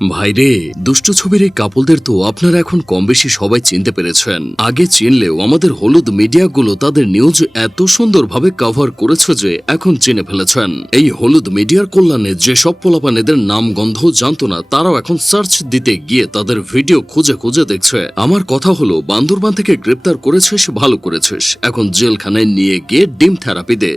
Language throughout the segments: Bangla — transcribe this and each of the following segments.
ভাইরে দুষ্টু ছবির এই কাপলদের তো আপনারা এখন কম বেশি সবাই চিনতে পেরেছেন। আগে চিনলেও আমাদের হলুদ মিডিয়াগুলো তাদের নিউজ এত সুন্দরভাবে কভার করেছে যে এখন চিনে ফেলেছেন। এই হলুদ মিডিয়ার কল্যাণে যেসব পোলাপান এদের নাম গন্ধ জানতো না, তারাও এখন সার্চ দিতে গিয়ে তাদের ভিডিও খুঁজে খুঁজে দেখছে। আমার কথা হলো, বান্দরবান থেকে গ্রেপ্তার করেছিস, ভালো করেছিস। এখন জেলখানায় নিয়ে গিয়ে ডিম থেরাপি দে।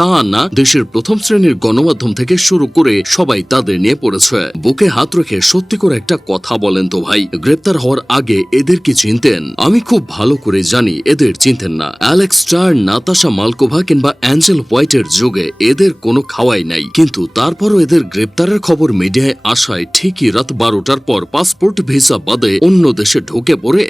তা না, দেশের প্রথম শ্রেণির গণমাধ্যম থেকে শুরু করে সবাই তাদের নিয়ে পড়েছে। বুকে হাত রেখে সত্যি করে একটা কথা বলেন তো ভাই। গ্রেপ্তার হওয়ার আগে এদের কি চিনতেন? আমি খুব ভালো করে জানি, এদের চিনতেন না। অ্যালেক্স স্টার, নাতাশা মালকোভা কিংবা অ্যাঞ্জেল হোয়াইটের যুগে এদের কোনো খাওয়াই নাই। কিন্তু তারপরও এদের গ্রেপ্তারের খবর মিডিয়ায় আসায় ঠিকই রাত বারোটার পর পাসপোর্ট ভিসা বাদে অন্য দেশে ঢুকে পড়ে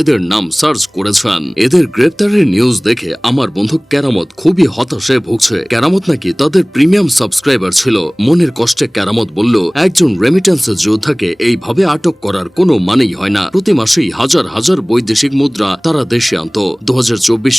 এদের নাম সার্চ করেছেন। এদের গ্রেপ্তারের নিউজ দেখে আমার বন্ধু ক্যারামত খুবই হতাশে ভুগছে। ক্যারামত নাকি তাদের প্রিমিয়াম সাবস্ক্রাইবার ছিল। মনের কষ্টে ক্যারামত বলল, একজন রেমিটেন্স যোদ্ধাকে এইভাবে আটক করার কোনো মানেই হয় না। প্রতি মাসেই হাজার হাজার বৈদেশিক মুদ্রা তারা দেশে আনত। দু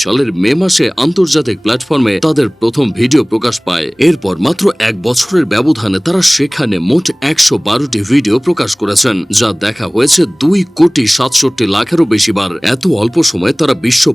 সালের মে মাসে আন্তর্জাতিক প্ল্যাটফর্মে তাদের প্রথম ভিডিও প্রকাশ পায়। এরপর মাত্র এক বছরের ব্যবধানে তারা সেখানে মোট একশো বারোটি ভিডিও প্রকাশ করেছেন, যা দেখা হয়েছে দুই কোটি সাতষট্টি লাখেরও বেশি বার এত অল্প সময়ে তারা বিশ্ব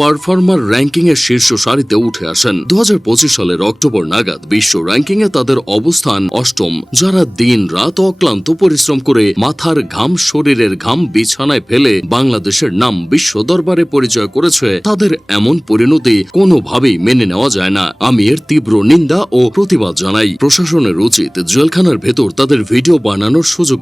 পারফর্মার র্যাঙ্কিং এর শীর্ষ সারিতে উঠে আসেন। দু হাজার পঁচিশ সালের অক্টোবর নাগাদ বিশ্ব র্যাঙ্কিং এ তাদের অবস্থান অষ্টম। যারা দিন রাত অক্লান্ত পরিশ্রম করে মাথার ঘাম, শরীরের ঘাম বিছানায় ফেলে বাংলাদেশের নাম বিশ্ব দরবারে পরিচয় করেছে, তাদের এমন পরিণতি কোনোভাবেই মেনে নেওয়া যায় না। আমি এর তীব্র নিন্দা ও প্রতিবাদ জানাই। প্রশাসনের উচিত জেলখানার ভেতর তাদের ভিডিও বানানোর সুযোগ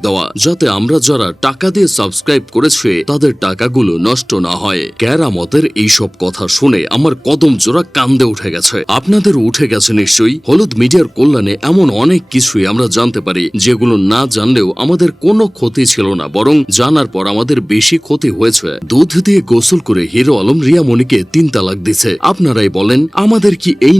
দেওয়া, যাতে আমরা যারা টাকা দিয়ে সাবস্ক্রাইব করেছে, তাদের টাকাগুলো নষ্ট না হয়। ক্যারামতের এইসব কথা শুনে আমার কদম জোড়া কান্দে উঠে গেছে। আপনাদের উঠে গেছে নিশ্চয়ই। হলুদ মিডিয়ার কল্যাণে এমন অনেক কিছুই আমরা জানতে পারি, যেগুলো না জানলেও আমাদের কোনো ক্ষতি ছিল না, বরং জানার পর আমাদের বেশি ক্ষতি হয়েছে। দুধ দিয়ে গোসল করে হিরো আলম রিয়ামণিকে তিন তালাক দিছে। আপনারাই বলেন, আমাদের কি এই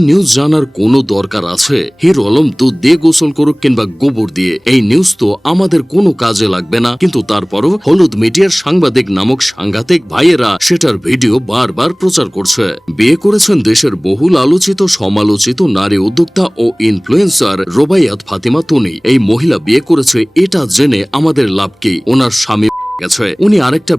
নিউজ জানার কোনো দরকার আছে? হিরো আলম দুধ দিয়ে গোসল করুক কিংবা গোবর দিয়ে, এই নিউজ তো আমাদের কোনো কাজে লাগবে না। কিন্তু তারপরও হলুদ মিডিয়ার সাংবাদিক নামক সাংঘাতিক ভাইয়েরা সেটার ভিডিও বারবার প্রচার করছে। বিয়ে করেছেন দেশের বহুল আলোচিত, সমালোচিত নারী উদ্যোক্তা ও ইনফ্লুয়েন্সার রোবাইয়াত ফাতিমা তুনি। এই মহিলা বিয়ে করেছে, এটা জেনে আমাদের লাভ কি? ওনার স্বামী গেছে। উনি আরেকটা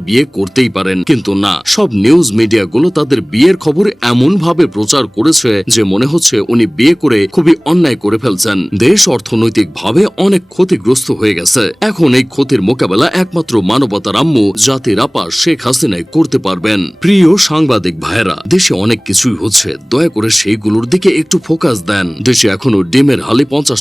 বিয়ে করতেই পারেন, কিন্তু না, সব নিউজ মিডিয়াগুলো তাদের বিয়ের খবর এমন ভাবে প্রচার করেছে যে মনে হচ্ছে উনি বিয়ে করে খুবই অন্যায় করে ফেলছেন। দেশ অর্থনৈতিক ভাবে অনেক ক্ষতিগ্রস্ত হয়ে গেছে। এখন এই ক্ষতির মোকাবেলা একমাত্র মানবতার আম্মু, জাতির আপা শেখ হাসিনাই করতে পারবেন। প্রিয় সাংবাদিক ভাইরা দেশে অনেক কিছুই হচ্ছে। দয়া করে সেইগুলোর দিকে একটু ফোকাস দেন। দেশে এখনও ডিমের হালি পঞ্চাশ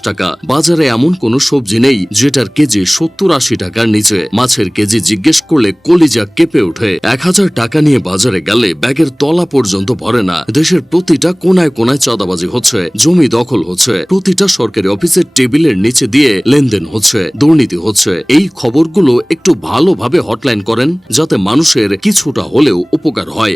টাকা, বাজারে এমন কোনো সবজি নেই যেটার কেজি সত্তর আশি টাকার নিচে, মাছের কেজি জিজ্ঞেস করলে কলিজা কেঁপে ওঠে। এক হাজার টাকা নিয়ে বাজারে গেলে ব্যাগের তলা পর্যন্ত ভরে না। দেশের প্রতিটা কোনায় কোনায় চাঁদাবাজি হচ্ছে, জমি দখল হচ্ছে, প্রতিটা সরকারি অফিসের টেবিলের নিচে দিয়ে লেনদেন হচ্ছে, দুর্নীতি হচ্ছে। এই খবরগুলো একটু ভালোভাবে হটলাইন করেন, যাতে মানুষের কিছুটা হলেও উপকার হয়,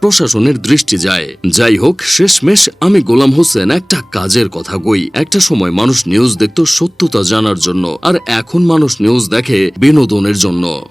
প্রশাসনের দৃষ্টি যায়। যাই হোক, শেষমেশ আমি গোলাম হোসেন একটা কাজের কথা কই। একটা সময় মানুষ নিউজ দেখত সত্যতা জানার জন্য, আর এখন মানুষ নিউজ দেখে বিনোদনের জন্য।